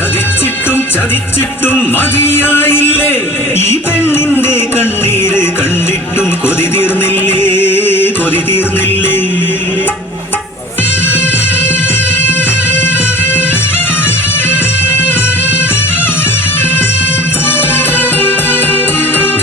ചതിച്ചിട്ടും ചതിച്ചിട്ടും മതിയായില്ലേ? ഈ പെണ്ണിന്റെ കണ്ണീര് കണ്ടിട്ടും കൊതി തീർന്നില്ലേ? കൊതി തീർന്നില്ലേ?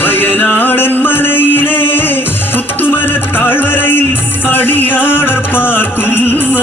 വയനാടൻ മലയിലെ പുത്തുമല താഴ്വരയിൽ അടിയാടർ പാർക്കുന്ന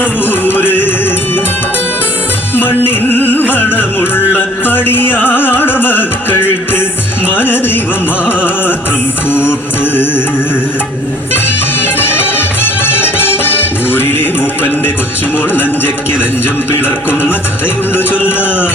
മൂപ്പന്റെ കൊച്ചുമോൾ നഞ്ചയ്ക്ക് നെഞ്ചം പിളർക്കുന്ന കഥയുണ്ട് ചൊല്ലാം.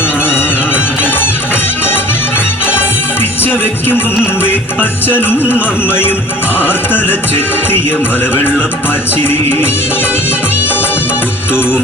വെക്കും മുമ്പേ അച്ഛനും അമ്മയും ആർത്തലച്ചെത്തിയ മലവെള്ളപ്പാച്ചിരി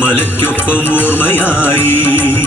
മലയ്ക്കൊപ്പം ഓർമ്മയായി.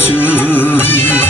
ഒളിപ്പിച്ചു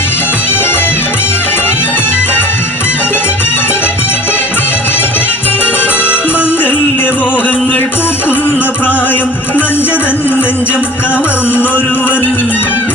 മംഗല്യമോഹങ്ങൾ പൂക്കുന്ന പ്രായം നഞ്ചതൻ നെഞ്ചം കവർന്നൊരുവൻ.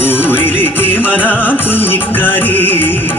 ഊരിലേക്ക് മനാ കുഞ്ഞിക്കാരി.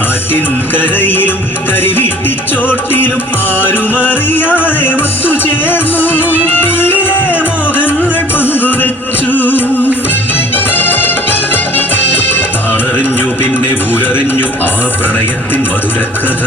ആറ്റിൻ കരയിലും കരിവിട്ടിച്ചോട്ടിലും ആരുമറിയാതെ മധുര കഥ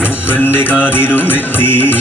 മൂപ്പന്റെ കാതിലും എത്തി.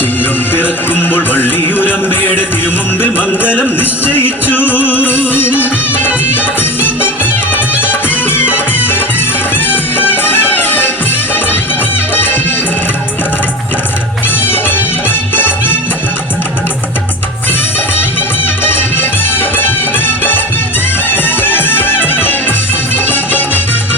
ചിങ്ങം പിറക്കുമ്പോൾ വള്ളിയൂരമ്മയുടെ തിരുമുമ്പിൽ മംഗലം നിശ്ചയിച്ചു.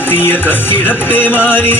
കക്കിടപ്പേ മാറി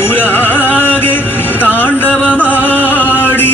ഊരാകെ താണ്ഡവമാടി.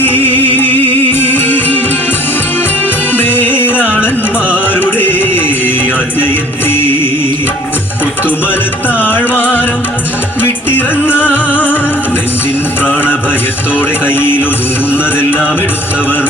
നേരാളന്മാരുടെ ആജ്ഞയെത്തി പുത്തുമല താഴ്വാരം വിട്ടിറങ്ങാൻ നെഞ്ചിൻ പ്രാണഭയത്തോടെ കയ്യിലൊതുങ്ങുന്നതെല്ലാം എടുത്തവർ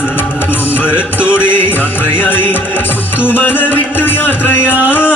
നൊമ്പരത്തോടെ യാത്രയായി പുത്തുമല വിട്ടു യാത്രയായി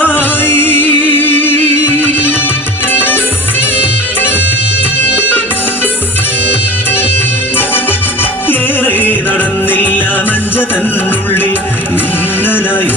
തന്നുള്ളിൽ മിന്നലായി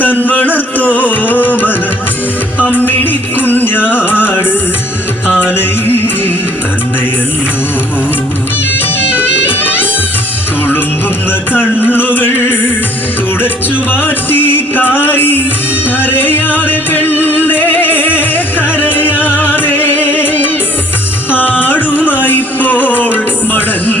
തൻ വളർത്തോമന അമ്മിണി കുഞ്ഞാട് ആലയിൽ തന്നെയല്ലോ. തുളുമ്പുന്ന കണ്ണുകൾ തുടച്ചു മാറ്റി കാരി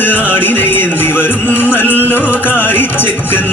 ആടിനെ എന്തി വരും നല്ലോ കാരിച്ചക്കൻ.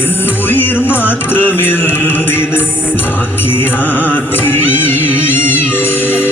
എന്നുയിർ മാത്രമെന്തിന് ബാക്കിയാക്കി?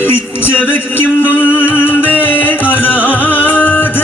പിച്ച വയ്ക്കും മുമ്പേ അനാഥയാക്കി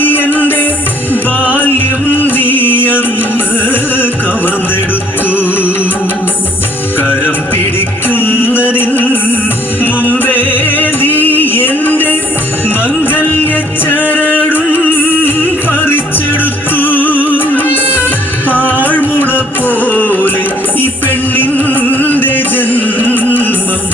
എന്റെ ബാല്യം നീയെന്ന് കവർന്നെടുത്തു. കരം പിടിക്കുന്നതിൻ